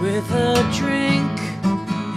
With a drink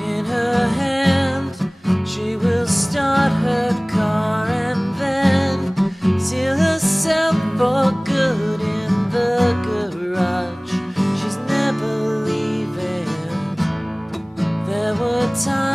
in her hand, she will start her car and then seal herself for good in the garage. She's never leaving. There were times.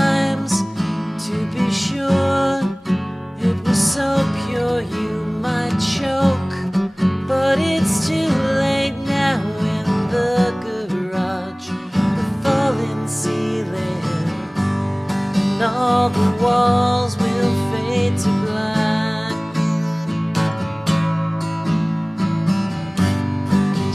all the walls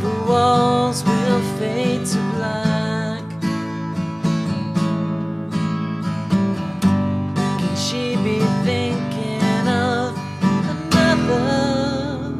the walls will fade to black. Can she be thinking of another?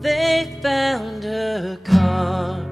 They found her car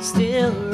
still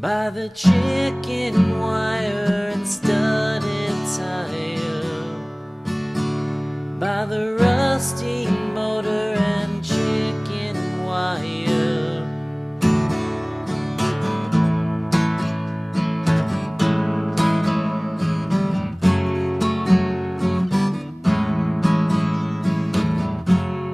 By the chicken wire and studded tire. By the rusty